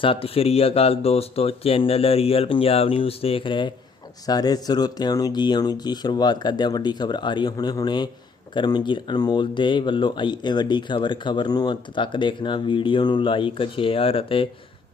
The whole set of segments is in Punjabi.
ਸਤਿ ਸ਼੍ਰੀ ਅਕਾਲ ਦੋਸਤੋ, ਚੈਨਲ ਰੀਅਲ ਪੰਜਾਬ ਨਿਊਜ਼ ਦੇਖ ਰਹੇ ਸਾਰੇ ਸਰੋਤਿਆਂ ਨੂੰ ਜੀ ਆਉਣ ਜੀ, ਸ਼ੁਰੂਆਤ ਕਰਦੇ ਆ ਵੱਡੀ ਖਬਰ ਆ ਰਹੀ ਹੈ ਹੁਣੇ ਹੁਣੇ। ਕਰਮਜੀਤ ਅਨਮੋਲ ਦੇ ਵੱਲੋਂ ਆਈ ਇਹ ਵੱਡੀ ਖਬਰ ਖਬਰ ਨੂੰ ਅੰਤ ਤੱਕ ਦੇਖਣਾ, ਵੀਡੀਓ ਨੂੰ ਲਾਈਕ ਸ਼ੇਅਰ ਅਤੇ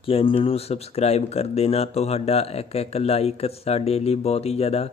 ਚੈਨਲ ਨੂੰ ਸਬਸਕ੍ਰਾਈਬ ਕਰ ਦੇਣਾ। ਤੁਹਾਡਾ ਇੱਕ ਇੱਕ ਲਾਈਕ ਸਾਡੇ ਲਈ ਬਹੁਤ ਹੀ ਜ਼ਿਆਦਾ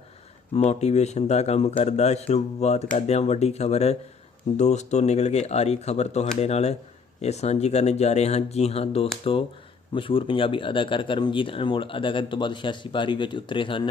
ਮੋਟੀਵੇਸ਼ਨ ਦਾ ਕੰਮ ਕਰਦਾ। ਸ਼ੁਰੂਆਤ ਕਰਦੇ ਹਾਂ ਵੱਡੀ ਖਬਰ। ਦੋਸਤੋ, ਨਿਕਲ ਕੇ ਆ ਰਹੀ ਖਬਰ ਤੁਹਾਡੇ ਨਾਲ। ਇਹ ਸਾਂਝੀ ਕਰਨ ਜਾ ਰਹੇ ਹਾਂ। ਜੀ ਹਾਂ ਦੋਸਤੋ ਮਸ਼ਹੂਰ ਪੰਜਾਬੀ ਅਦਾਕਾਰ ਕਰਮਜੀਤ ਅਨਮੋਲ ਅਦਾਕਾਰੀ ਤੋਂ ਬਾਅਦ ਸਿਆਸੀ ਪਾਰੀ ਵਿੱਚ ਉਤਰੇ ਸਨ।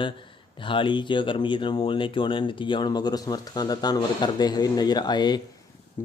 ਹਾਲ ਹੀ 'ਚ ਕਰਮਜੀਤ ਅਨਮੋਲ ਨੇ ਚੋਣਾਂ ਦੇ ਨਤੀਜੇ ਆਉਣ ਮਗਰੋਂ ਸਮਰਥਕਾਂ ਦਾ ਧੰਨਵਾਦ ਕਰਦੇ ਹੋਏ ਨਜ਼ਰ ਆਏ।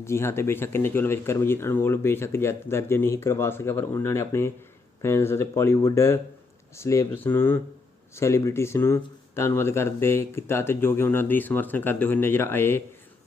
ਜੀ ਹਾਂ, ਤੇ ਬੇਸ਼ੱਕ ਇੰਨੇ ਚੋਣਾਂ ਵਿੱਚ ਕਰਮਜੀਤ ਅਨਮੋਲ ਬੇਸ਼ੱਕ ਜਿੱਤ ਦਰਜ ਨਹੀਂ ਕਰਵਾ ਸਕਿਆ, ਪਰ ਉਹਨਾਂ ਨੇ ਆਪਣੇ ਫੈਨਸ ਅਤੇ ਬਾਲੀਵੁੱਡ ਸਲੇਬਸ ਨੂੰ, ਸੈਲੀਬ੍ਰਿਟੀਜ਼ ਨੂੰ ਧੰਨਵਾਦ ਕਰਦੇ ਕੀਤਾ ਤੇ ਜੋ ਕਿ ਉਹਨਾਂ ਦੀ ਸਮਰਥਨ ਕਰਦੇ ਹੋਏ ਨਜ਼ਰ ਆਏ।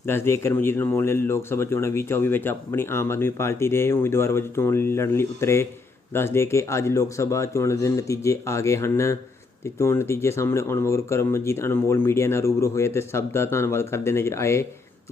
ਦੱਸਦੇ ਕਰਮਜੀਤ ਅਨਮੋਲ ਨੇ ਲੋਕ ਸਭਾ ਚੋਣਾਂ 2024 ਵਿੱਚ ਆਪਣੀ ਆਮ ਆਦਮੀ ਪਾਰਟੀ ਦੇ ਉਮੀਦਵਾਰ ਵਜੋਂ ਚੋਣ ਲੜਨ ਲਈ ਉਤਰੇ। ਦੱਸਦੇ ਕਿ ਅੱਜ ਲੋਕ ਸਭਾ ਚੋਣ ਦੇ ਨਤੀਜੇ ਆ ਗਏ ਹਨ ਤੇ ਚੋਣ ਨਤੀਜੇ ਸਾਹਮਣੇ ਆਉਣ ਮਗਰੋਂ ਕਰਮਜੀਤ ਅਨਮੋਲ ਮੀਡੀਆ ਨਾਲ ਰੂਬਰੂ ਹੋਏ ਤੇ ਸਭ ਦਾ ਧੰਨਵਾਦ ਕਰਦੇ ਨਜ਼ਰ ਆਏ।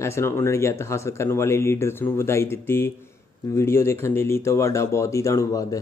ਇਸ ਨਾਲ ਉਹਨਾਂ ਨੇ ਜਿੱਤ ਹਾਸਲ ਕਰਨ ਵਾਲੇ ਲੀਡਰਸ ਨੂੰ ਵਧਾਈ ਦਿੱਤੀ। ਵੀਡੀਓ ਦੇਖਣ ਦੇ ਲਈ ਤੁਹਾਡਾ ਬਹੁਤ ਹੀ ਧੰਨਵਾਦ।